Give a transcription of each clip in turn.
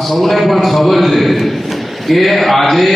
સૌને પણ ખબર છે કે આજે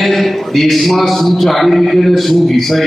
દેશમાં શું ચાલી રહ્યું છે અને શું વિષય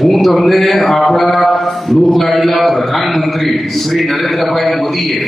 હું તમને આપણા લોકલાડીલા પ્રધાનમંત્રી શ્રી નરેન્દ્રભાઈ મોદીએ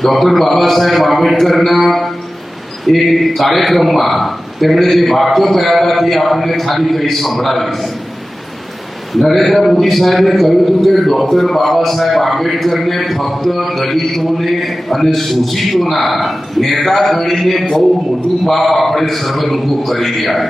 ડોક્ટર બાબા સાહેબ આંબેડકરના એક કાર્યક્રમમાં તેમણે જે વાક્યો કર્યા હતા તે આપણને ખાલી કહી સંભળાવીશ. નરેન્દ્ર મોદી સાહેબે કહ્યું હતું કે ડોક્ટર બાબા સાહેબ આંબેડકરને ફક્ત દલિતોને અને શોષિતોના નેતા ગણીને બહુ મોટું પાપ આપણે સર્વ લોકો કરી ગયા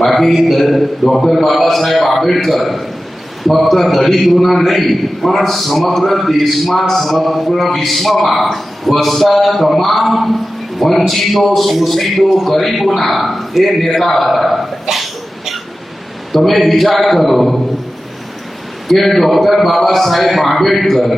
બાકી ડોક્ટર બાબા સાહેબ આંબેડકર ફક્ત દલિતોના નહીં, પણ સમગ્ર દેશમાં, સમગ્ર વિશ્વમાં વસતા તમામ વંચિતો, શોષિતો, ગરીબોના એ નેતા હતા. તમે વિચાર કરો કે ડોક્ટર બાબા સાહેબ આંબેડકર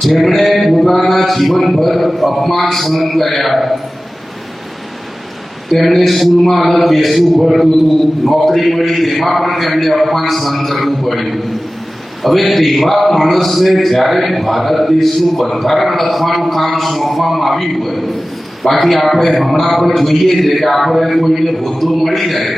જેમણે પોતાના જીવનભર અપમાન સહન કર્યા. તેમને સ્કૂલમાં અલગ બેસવું પડતું હતું, નોકરી મળી, તેમાં પણ તેમને અપમાન સહન કરવું પડ્યું. હવે તેવા માણસને જ્યારે ભારત દેશનું બંધારણ લખવાનું કામ સોંપવામાં આવ્યું હોય, બાકી આપણે હમણાં પણ જોઈએ છે કે આપણે કોઈને હોદ્દો મળી જાય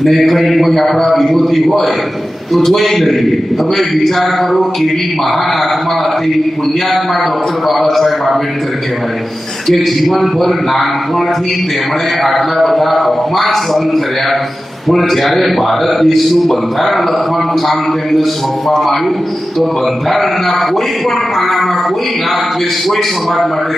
ને કંઈ કોઈ આપણા વિરોધી હોય તો જોઈ લઈએ. હવે વિચાર કરો કેવી મહાન આત્મા હતી. પુણ્યાત્મા ડોક્ટર બાબા સાહેબ આંબેડકર કહેવાય. કે જીવનભર નાનપણથી તેમણે આટલા બધા અપમાન સહન કર્યા. પણ જ્યારે ભારત દેશનું બંધારણ લખવાનું કામ તેમને સોંપવામાં આવ્યું, તો બંધારણના કોઈ પણ પાનામાં કોઈ નાગ દ્વેષ, કોઈ સમાજ માટે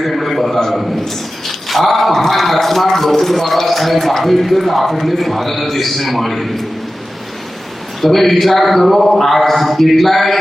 તેમણે બતાવ્યું આ મહાન આત્મા ડોક્ટર બાબા સાહેબ આંબેડકર આપણને ભારત દેશને મળી તમે વિચાર કરો, આ કેટલાય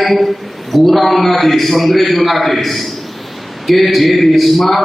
ગોરાઓના દેશ, અંગ્રેજોના દેશ, કે જે દેશમાં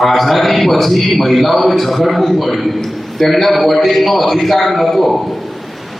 આઝાદી પછી મહિલાઓએ ઝઘડવું પડ્યું, તેમને વોટિંગનો અધિકાર નહોતો.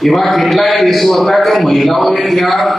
એવા કેટલાય દેશો હતા કે મહિલાઓએ ત્યાં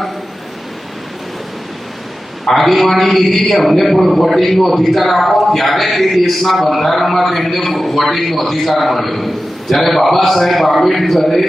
આગેવાની લીધી કે અમને પણ વોટિંગનો અધિકાર આપો. ત્યારે તે દેશના બંધારણમાં તેમને વોટિંગનો અધિકાર મળ્યો. જ્યારે બાબા સાહેબ આંબેડકરે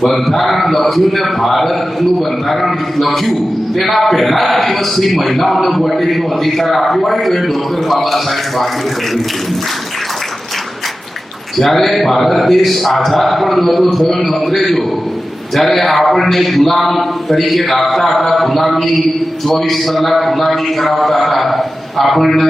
બંધારણ લખ્યું ને ભારતનું બંધારણ લખ્યું, તેના પહેલા દિવસથી મહિલાઓને વોટિંગનો અધિકાર આપ્યો હોય તો એ ડોક્ટર બાબા સાહેબ આંબેડકરનું જ્યારે ભારત દેશ આઝાદ પણ નહોતો થયો ને અંગ્રેજો, જ્યારે આપણને ગુલામ તરીકે રાખતા હતા, ગુલામી ચોવીસ કલાક ગુલામી કરાવતા હતા, આપણને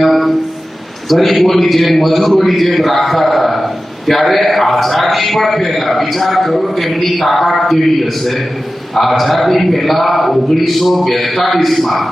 ગરીબોની જેમ, મજૂરોની જેમ રાખતા હતા ત્યારે આઝાદી પણ પહેલા, વિચાર કરો તેમની તાકાત કેવી હશે? આઝાદી પહેલા ઓગણીસો બેતાલીસમાં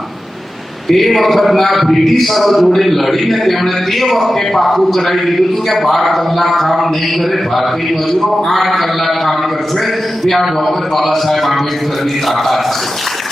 તે વખતના બ્રિટિશરો જોડે લડીને તેમણે તે વખતે પાકું કરાવી દીધું હતું કે બાર કલાક કામ નહીં કરે, ભારતીય મજૂરો આઠ કલાક કામ કરશે. તે આ ડોક્ટર બાબા સાહેબ આંબેડકરની તાકાત છે.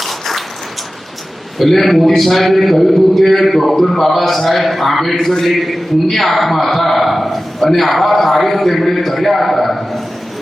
એટલે મોદી સાહેબે કહ્યું હતું કે ડોક્ટર બાબા સાહેબ આંબેડકર એક પુણ્ય આત્મા હતા અને આવા કાર્યો તેમણે કર્યા હતા.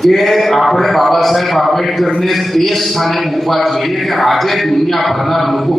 કે આપણે બાબા સાહેબ આંબેડકરને તે સ્થાને મૂકવા જોઈએ કે આજે દુનિયાભરના લોકો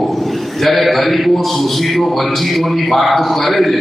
જ્યારે ગરીબો, શોષિતો, વંચિતોની વાત કરે છે,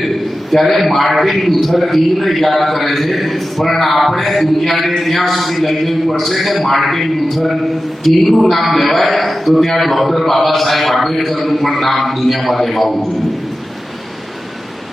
ત્યારે માર્ટિન લુથર કિંગને યાદ કરે છે, પણ આપણે દુનિયાને ત્યાં સુધી લઈ જવી પડશે કે માર્ટિન લુથર કિંગનું નામ લેવાય, તો ત્યાં ડોક્ટર બાબા સાહેબ આંબેડકરનું પણ નામ દુનિયામાં લેવાવું જોઈએ.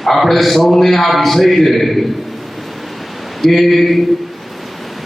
આપણે સૌને આ વિષય છે કે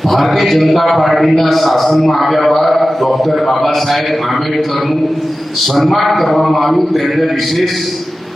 ભારતીય જનતા પાર્ટીના શાસનમાં આવ્યા બાદ ડોક્ટર બાબા સાહેબ આંબેડકરનું સન્માન કરવામાં આવ્યું તેમને વિશેષ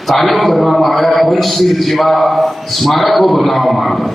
કાર્યો કરવામાં આવ્યા પંચતીર્થ જેવા સ્મારકો બનાવવામાં આવ્યા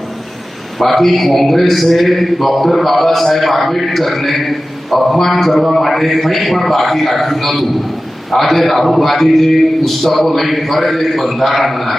બાકી કોંગ્રેસે ડોક્ટર બાબા સાહેબ આંબેડકરને અપમાન કરવા માટે કંઈ પણ બાકી રાખ્યું નહોતું આજે રાહુલ ગાંધી જે પુસ્તકો લઈને ફરે છે બંધારણના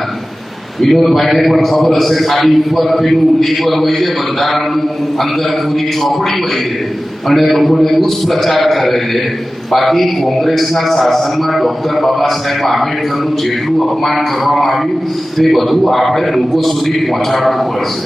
વિનોદભાઈને પણ ખબર હશે, ખાલી ઉપર પેલું લેબર હોય છે, બંધારણનું અંદર પૂરી ચોપડી હોય છે, અને લોકોને દુષ્પ્રચાર કરે છે. બાકી કોંગ્રેસના શાસનમાં ડોક્ટર બાબા સાહેબ આંબેડકરનું જેટલું અપમાન કરવામાં આવ્યું, તે બધું આપણે લોકો સુધી પહોંચાડવું પડશે.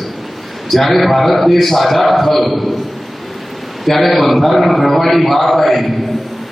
જ્યારે ભારત દેશ આઝાદ થયો, ત્યારે બંધારણ ઘડવાની વાત આવી,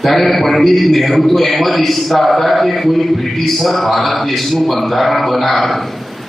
ત્યારે પંડિત નહેરુ તો એમ જ ઈચ્છતા હતા કે કોઈ બ્રિટિશર ભારત દેશનું બંધારણ બનાવે.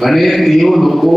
અને તેઓ લોકો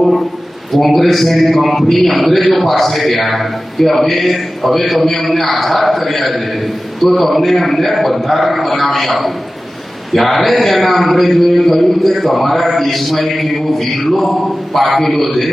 કોંગ્રેસ એન્ડ કંપની અંગ્રેજો પાસે ગયા કે હવે હવે તમે અમને આઝાદ કર્યા છે તો તમને અમને બંધારણ બનાવી આપો ત્યારે તેના અંગ્રેજોએ કહ્યું કે તમારા દેશમાં એક એવો વિરલો પાકેલો છે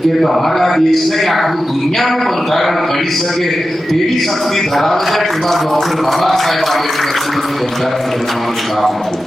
કે તમારા દેશને આખું દુનિયાનું બંધારણ કરી શકે તેવી શક્તિ ધરાવે છે તેવા ડોક્ટર બાબા સાહેબ આંબેડકરનું બંધારણ બનાવવાનું કામ હતું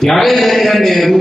ત્યારે જઈને નહેરુ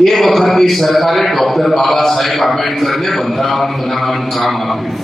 એ વખતની સરકારે ડોક્ટર બાબા સાહેબ આંબેડકરને બંધારણ બનાવવાનું કામ આપ્યું.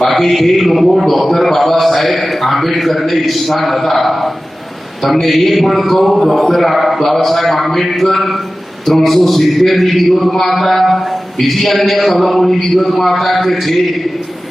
બાકી એ લોકો ડોક્ટર બાબા સાહેબ આંબેડકરને ઈચ્છતા નતા. તમને એ પણ કહું, ડોક્ટર બાબા સાહેબ આંબેડકર ત્રણસો સિત્તેરની વિરોધમાં હતા. બીજી અન્ય કલમોની વિરોધમાં હતા કે જે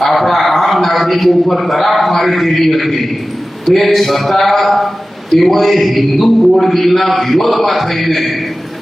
આપણા આમ નાગરિકો ઉપર તરાપ મારી તેવી હતી. તે છતાં તેઓએ હિન્દુ કોડ બિલના વિરોધમાં થઈને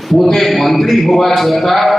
પોતે મંત્રી હોવા છતાં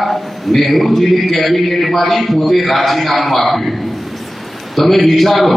નહેરુજીની કેબિનેટમાંથી પોતે રાજીનામું આપ્યું. તમે વિચારો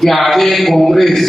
કે આજે કોંગ્રેસ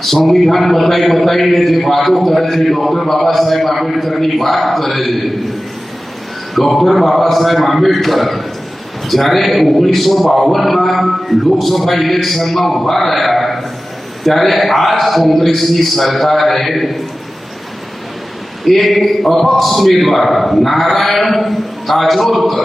સંવિધાન બતાવી બતાવીને જે વાતો કરે છે, ડોક્ટર બાબા સાહેબ આંબેડકરની વાત કરે છે. ડોક્ટર બાબા સાહેબ આંબેડકર જ્યારે ઓગણીસો બાવનમાં લોકસભા ઇલેક્શનમાં ઊભા રહ્યા, ત્યારે આ જ કોંગ્રેસની સરકારે એક અપક્ષ ઉમેદવાર નારાયણ કાજોલકર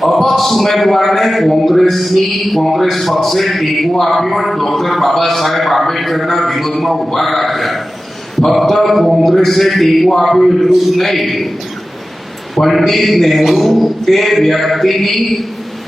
અપક્ષ ઉમેદવારને કોંગ્રેસની કોંગ્રેસ પક્ષે ટેકો આપ્યો અને ડોક્ટર બાબા સાહેબ આંબેડકરના વિરોધમાં ઊભા રાખ્યા ફક્ત કોંગ્રેસે ટેકો આપ્યો એટલું જ નહીં પંડિત નહેરુ તે વ્યક્તિની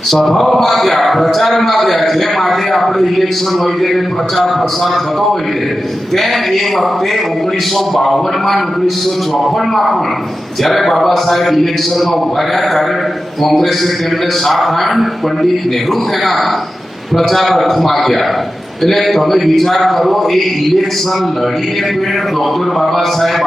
સભાઓમાં ગયા પ્રચારમાં ગયા જેમ આજે આપણે ઇલેક્શન હોય ત્યારે પ્રચાર પ્રસાર થતો હોય છે. તેમ એ વખતે ઓગણીસો બાવનમાં ઓગણીસો ચોપનમાં પણ જ્યારે બાબા સાહેબ ઇલેક્શનમાં ઊભા રહ્યા ત્યારે કોંગ્રેસે તેમને સાથ આપ્યો પંડિત નહેરુ તેના પ્રચાર અર્થમાં ગયા. એટલે તમે વિચાર કરો, એ ઇલેક્શન લડીને પણ ડોક્ટર બાબા સાહેબ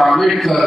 આંબેડકર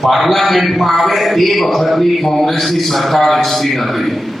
પાર્લામેન્ટમાં આવે તે વખતની કોંગ્રેસની સરકાર ઈચ્છતી નથી.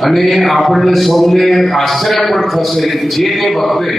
અને આપણને સૌને આશ્ચર્ય પણ થશે જે તે વખતે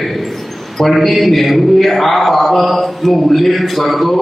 પંડિત નહેરુએ આ બાબતનો ઉલ્લેખ કરતો,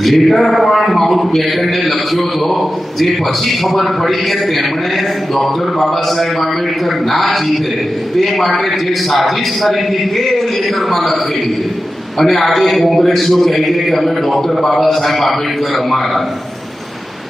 લેટર પણ માઉન્ટ બેટને લખ્યો હતો, જે પછી ખબર પડી કે તેમણે ડોક્ટર બાબા સાહેબ આંબેડકર ના જીતે તે માટે જે સાજિશ કરી તે લેટરમાં લખેલી અને આજે કોંગ્રેસીઓ કહે છે કે અમે ડોક્ટર બાબા સાહેબ આંબેડકર અમારા.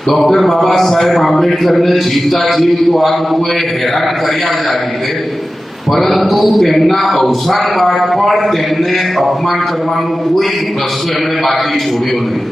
ડોક્ટર બાબા સાહેબ આંબેડકરને જીવતા જીવતું આ લોકોએ હેરાન કર્યા જ આ રીતે પરંતુ તેમના અવસાન બાદ પણ તેમને અપમાન કરવાનો કોઈ રસ્તો એમણે બાકી છોડ્યો નહીં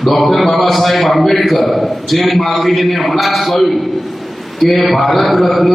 ડોક્ટર બાબા સાહેબ આંબેડકર જેમ માલવીને હમણાં જ કહ્યું કે ભારત રત્ન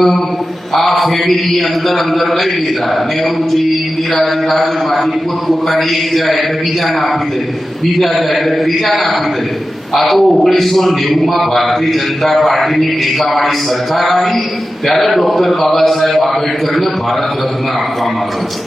આ ફેમિલી અંદર અંદર લઈ લીધા નહેરુજી ઇન્દિરાજી રાજીવમાંથી પોતપોતાને એક જાય એટલે બીજાને આપી દે બીજા જાય એટલે ત્રીજાને આપી દે આ તો ઓગણીસો નેવુંમાં ભારતીય જનતા પાર્ટીની ટેકાવાળી સરકાર આવી, ત્યારે ડોક્ટર બાબા સાહેબ આંબેડકરને ભારત રત્ન આપવામાં આવ્યો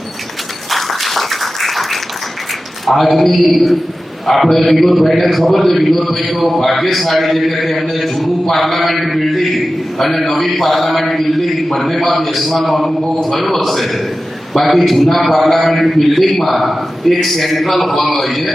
આજની આપણે વિનોદભાઈને ખબર છે, વિનોદભાઈ તો ભાગ્યશાળી છે કે એમને જૂનું પાર્લામેન્ટ બિલ્ડિંગ અને નવી પાર્લામેન્ટ બિલ્ડિંગ બંનેમાં બેસવાનો અનુભવ થયો હશે. બાકી જૂના પાર્લામેન્ટ બિલ્ડિંગમાં એક સેન્ટ્રલ હોલ હોય છે.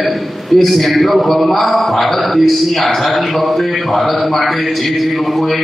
એ સેન્ટ્રલ હોલમાં ભારત દેશની આઝાદી વખતે ભારત માટે જે જે લોકોએ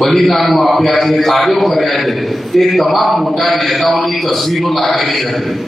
બલિદાનો આપ્યા છે, કાર્યો કર્યા છે તે તમામ મોટા નેતાઓની તસવીરો લાગેલી હતી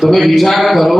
તમે વિચાર કરો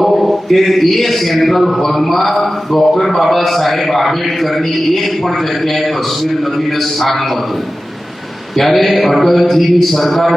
કે એ સેન્ટ્રલ હોલમાં ડોક્ટર બાબા સાહેબ આંબેડકરની એક પણ જગ્યાએ તસવીર નથી સ્થાન નહોતું. ત્યારે અટલજીની સરકાર,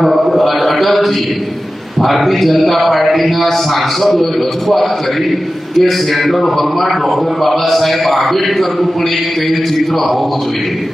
અટલજીએ અટલજી ભારતીય જનતા પાર્ટીના સાંસદોએ રજૂઆત કરી કે સેન્ટ્રલ હોલમાં ડોક્ટર બાબા સાહેબ આંબેડકરનું પણ એક તૈલચિત્ર હોવું જોઈએ.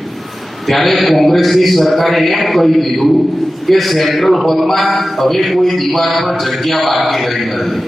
ત્યારે કોંગ્રેસની સરકારે એમ કહી દીધું કે સેન્ટ્રલ હોલમાં હવે કોઈ દીવાલ પર જગ્યા બાકી રહી નથી.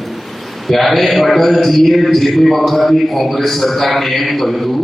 ત્યારે અટલજીએ જે તે વખતની કોંગ્રેસ સરકારને એમ કહ્યું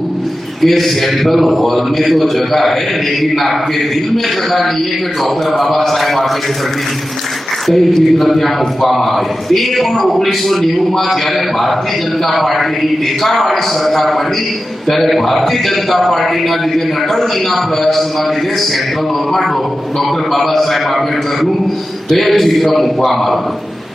કે સેન્ટ્રલ हॉल में तो जगह है लेकिन आपके दिल में जगह नहीं है कि डॉक्टर बाबा साहेब आम्बेडकर કઈ ચિત્ર ત્યાં મૂકવામાં આવે તે પણ ઓગણીસો નેવુંમાં જ્યારે ભારતીય જનતા પાર્ટીની ટેકાવાળી સરકાર બની, ત્યારે ભારતીય જનતા પાર્ટીના લીધે નટરજીના પ્રયાસોના લીધે સેન્ટ્રલ હોલમાં ડોક્ટર બાબા સાહેબ આંબેડકરનું તે ચિત્ર મૂકવામાં આવ્યું.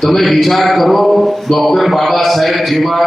તમે વિચાર કરો, ડોક્ટર બાબા સાહેબ જેવા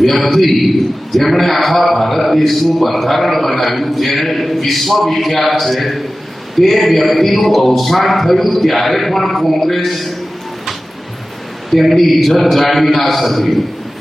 વ્યક્તિ જેમણે આખા ભારત દેશનું બંધારણ બનાવ્યું જેને વિશ્વ વિખ્યાત છે તે વ્યક્તિનું અવસાન થયું ત્યારે પણ કોંગ્રેસ તેમની ઇજ્જત જાળવી ના શકી.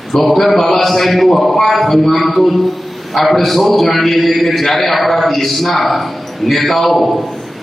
ડોક્ટર બાબા સાહેબનું અપમાન થયું તો આપણે સૌ જાણીએ છીએ કે જ્યારે આપણા દેશના નેતાઓ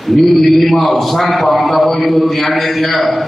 ન્યૂ દિલ્હીમાં અવસાન પામતા હોય તો ત્યાં ને ત્યાં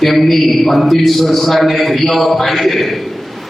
તેમની અંતિમ સંસ્કારની ક્રિયાઓ થાય છે.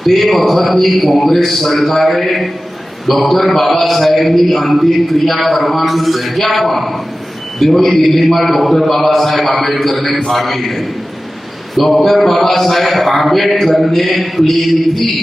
તે વખતની કોંગ્રેસ સરકારે ડોક્ટર બાબા સાહેબની અંતિમ ક્રિયા કરવાની જગ્યા પણ નવી દિલ્હીમાં ડોક્ટર બાબા સાહેબ આંબેડકરને ફાળવી હતી ડોક્ટર બાબા સાહેબ આંબેડકરને પ્લેનથી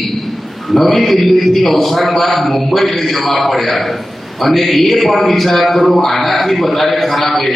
નવી દિલ્હીથી અવસાન બાદ મુંબઈ લઈ જવા પડ્યા. અને એ પણ વિચાર કરો, આનાથી વધારે ખરાબ એ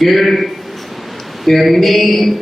કે તેમની,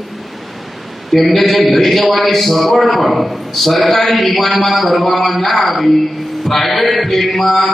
તેમને જે લઈ જવાની સગવડ પણ સરકારી વિમાનમાં કરવામાં ના આવી પ્રાઇવેટ પ્લેનમાં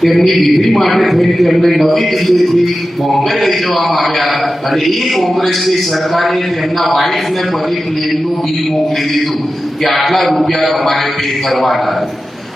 તેમની વિધિ માટે થઈ તેમને નવી દિલ્હીથી બોમ્બે લઈ જવામાં આવ્યા અને એ કોંગ્રેસની સરકારે તેમના વાઇફને ફરી પ્લેનનું બિલ મોકલી દીધું કે આટલા રૂપિયા તમારે પે કરવાના.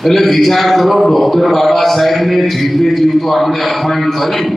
એટલે વિચાર કરો ડોક્ટર બાબા સાહેબને જીવતે જીવતો આપણે અપમાન કર્યું,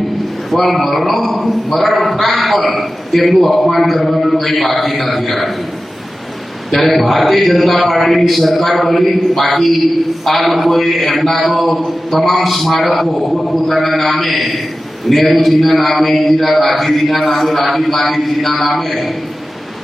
પણ મરણો, મરણ ઉપરાંત પણ તેમનું અપમાન કરવાનું કંઈ બાકી નથી રાખ્યું. ત્યારે ભારતીય જનતા પાર્ટીની સરકાર બની, બાકી આ લોકોએ એમના તો તમામ સ્મારકો પોતપોતાના નામે, નહેરુજીના નામે, ઇન્દિરા ગાંધીજીના નામે, રાજીવ ગાંધીજીના નામે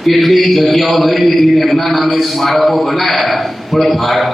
કેટલી જગ્યાઓ લઈ લીધી ને એમના નામે સ્મારકો બનાયા. પણ ભારત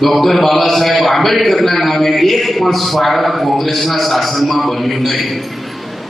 ડોક્ટર બાબા સાહેબ આંબેડકરના નામે એક પણ સ્મારક કોંગ્રેસના શાસનમાં બન્યું નહીં.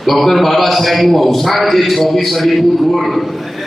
ડોક્ટર બાબા સાહેબનું અવસાન જે છવ્વીસ અલીપુર રોડ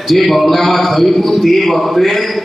જે બંગલામાં થયું હતું તે વખતે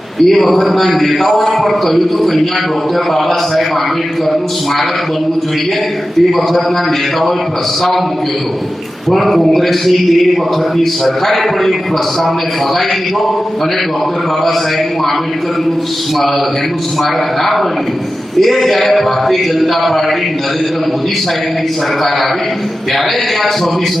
એ વખતના નેતાઓએ પણ કહ્યું હતું કે અહીંયા ડોક્ટર બાબા સાહેબ આંબેડકરનું સ્મારક બનવું જોઈએ. તે વખતના નેતાઓએ પ્રસ્તાવ મૂક્યો હતો. પણ કોંગ્રેસની તે વખતની સરકારે પણ એ પ્રસ્તાવને ફગાવી દીધો અને ડોક્ટર બાબા સાહેબનું આંબેડકરનું સ્મા- એનું સ્મારક ના બન્યું. એ જ્યારે ભારતીય જનતા પાર્ટી નરેન્દ્ર મોદી સાહેબની સરકાર આવી, ત્યારે ત્યાં છવ્વીસ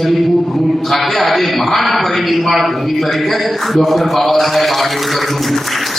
અલીપુર રોડ ખાતે આજે મહાન પરિનિર્માણ ભૂમિ તરીકે ડોક્ટર બાબા સાહેબ આંબેડકરનું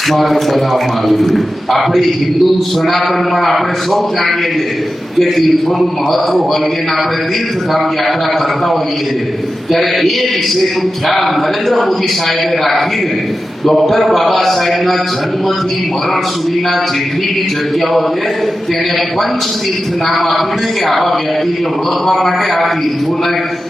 સ્મારક બનાવવામાં આવ્યું આપણી હિન્દુ સનાતનમાં આપણે સૌ જાણીએ છીએ કે તીર્થોનું મહત્વ હોય છે અને આપણે તીર્થધામ યાત્રા કરતા હોઈએ છીએ. ત્યારે એ વિશેનું ખ્યાલ નરેન્દ્ર મોદી સાહેબે રાખીને ડોક્ટર બાબા સાહેબના જન્મથી મરણ સુધીના જેટલી બી જગ્યાઓ છે, તેને પંચ તીર્થ નામ આપીને કે આવા વ્યક્તિને ઓળખવા માટે આ તીર્થોને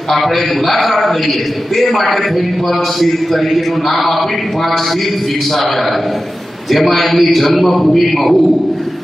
આપણે મુલાકાત લઈએ. તે માટે થઈને પંચ તીર્થ તરીકેનું નામ આપી પાંચ તીર્થ વિકસાવ્યા હતા જેમાં એમની જન્મભૂમિ મહુ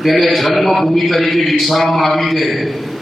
તેને જન્મભૂમિ તરીકે વિકસાવવામાં આવી છે.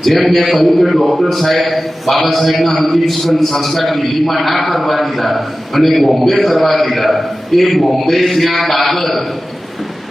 જેમ મેં કહ્યું કે ડોક્ટર સાહેબ, બાબા સાહેબના અંતિમ સંસ્કાર દિલ્હીમાં ના કરવા દીધા અને બોમ્બે કરવા દીધા. એ બોમ્બે ત્યાં કાગળ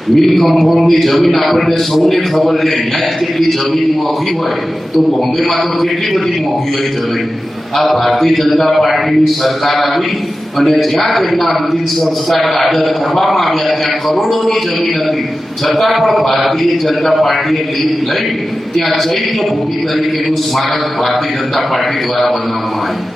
મિલ કમ્પાઉન્ડની જમીન આપણને સૌને ખબર છે. અહીંયા કેટલી જમીન મોંઘી હોય તો બોમ્બેમાં તો કેટલી બધી મોંઘી હોય જમીન. આ ભારતીય જનતા પાર્ટીની સરકાર આવી અને જ્યાં તેમના અંતિમ સંસ્કાર કાદર કરવામાં આવ્યા ત્યાં કરોડોની જમીન હતી. છતાં પણ ભારતીય જનતા પાર્ટીએ લઈ લઈ ત્યાં ચૈત્ય ભૂમિ તરીકેનું સ્મારક ભારતીય જનતા પાર્ટી દ્વારા બનાવવામાં આવ્યું.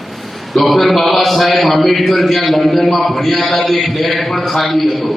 ડોક્ટર બાબા સાહેબ આંબેડકર જ્યાં લંડનમાં ભણ્યા હતા, તે ફ્લેટ પણ ખાલી હતો.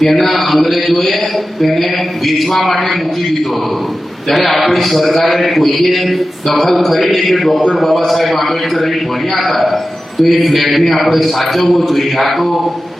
તેના અંગ્રેજોએ તેને વેચવા માટે મૂકી દીધો હતો. ત્યારે આપણી સરકારે કોઈએ દખલ કરીને કે ડોક્ટર બાબા સાહેબ આંબેડકર અહીં ભણ્યા હતા, તો એ ફ્લેટને આપણે સાચવવો જોઈએ. આ તો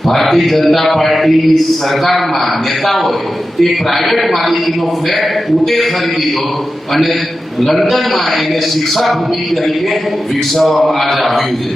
ભારતીય જનતા પાર્ટી સરકારમાં નેતાઓએ તે પ્રાઇવેટ માલિકીનો ફ્લેટ પોતે ખરીદીધો અને લંડનમાં એને શિક્ષા ભૂમિ તરીકે વિકસાવવામાં આજે આવ્યું છે.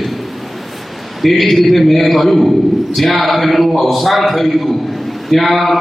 તેવી જ રીતે મેં કહ્યું, જ્યાં તેમનું અવસાન થયું હતું, ત્યાં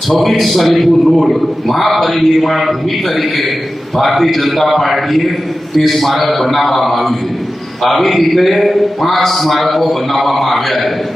છવ્વીસ સલીપુર રોડ મહાપરિનિર્વાણ ભૂમિ તરીકે ભારતીય જનતા પાર્ટીએ તે સ્મારક બનાવવામાં આવ્યું છે. આવી રીતે પાંચ સ્મારકો બનાવવામાં આવ્યા છે.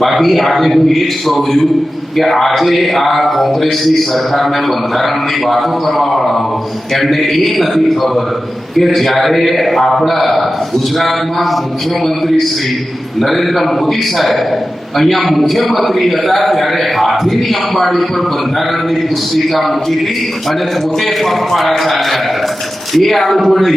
બાકી આજે હું એ જ કહું છું કે આજે આ કોંગ્રેસની સરકારને બંધારણની વાતો કરવાવાળાઓ એમને એ નથી ખબર કે જ્યારે આપણા ગુજરાતમાં મુખ્યમંત્રી શ્રી નરેન્દ્ર મોદી સાહેબ અહીંયા મુખ્યમંત્રી હતા, ત્યારે હાથીની અંબાડી પર બંધારણની પુસ્તિકા મૂકી હતી અને પોતે પગપાળા ચાલ્યા હતા. એ આ લોકોને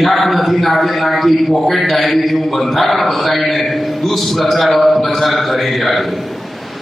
યાદ નથી નાખે નાખી પોકેટ ડાયરી જેવું બંધારણ બતાવીને દુષ્પ્રચાર પ્રચાર કરી રહ્યા છે.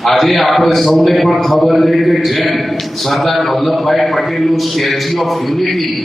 આજે આપણે સૌને પણ ખબર છે કે જેમ સરદાર વલ્લભભાઈ પટેલનું સ્ટેચ્યુ ઓફ યુનિટી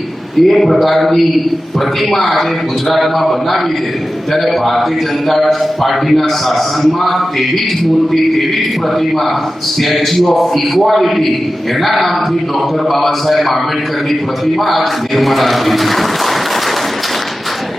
એ પ્રકારની પ્રતિમા આજે ગુજરાતમાં બનાવી છે, ત્યારે ભારતીય જનતા પાર્ટીના શાસનમાં તેવી જ મૂર્તિ, તેવી જ પ્રતિમા, સ્ટેચ્યુ ઓફ ઇક્વાલિટી, એના નામથી ડોક્ટર બાબા સાહેબ આંબેડકરની પ્રતિમા આજ નિર્માણ આપી છે.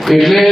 એટલે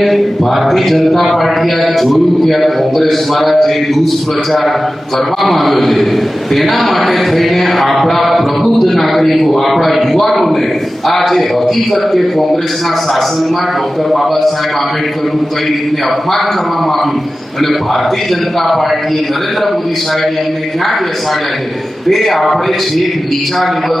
ભારતીય જનતા પાર્ટીએ જોયું કે આ કોંગ્રેસ દ્વારા જે દુષ્પ્રચાર કરવામાં આવ્યો છે, તેના માટે થઈને આપણા પ્રબુદ્ધ નાગરિકો, આપણા યુવાનોને આ જે હકીકત કે કોંગ્રેસના શાસનમાં ડોક્ટર બાબા સાહેબ આંબેડકરનું કઈ રીતે અપમાન કરવામાં આવ્યું અને ભારતીય જનતા પાર્ટીએ નરેન્દ્ર મોદી સાહેબ એમને ક્યાં બેસાડ્યા છે તે આપણે છેક નીચા લેવલ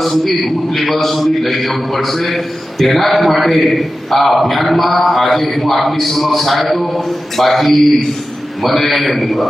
સુધી રૂટ લેવલ સુધી લઈ જવું પડશે. તેના માટે આ અભિયાનમાં આજે હું આપની સમક્ષ આવ્યો. બાકી મને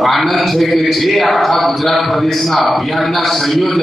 આનંદ છે કે જે આખા ગુજરાત પ્રદેશના અભિયાનના સંયોજક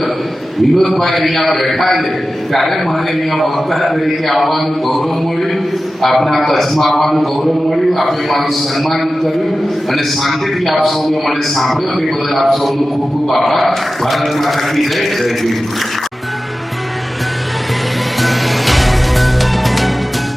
વિનોદભાઈ અહીંયા બેઠા છે ત્યારે મને અહીંયા વક્તા તરીકે આવવાનું ગૌરવ મળ્યું આપના કચ્છમાં આવવાનું ગૌરવ મળ્યું આપે મારું સન્માન કર્યું અને શાંતિથી આપ સૌને મને સાંભળ્યો તે બદલ આપ સૌનો ખૂબ ખૂબ આભાર ભારત માતા કી જય જય ભીમ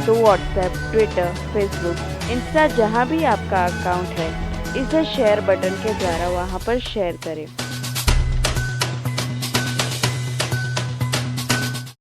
तो व्हाट्सएप ट्विटर फेसबुक इंस्टा जहाँ भी आपका अकाउंट है इसे शेयर बटन के द्वारा वहाँ पर शेयर करें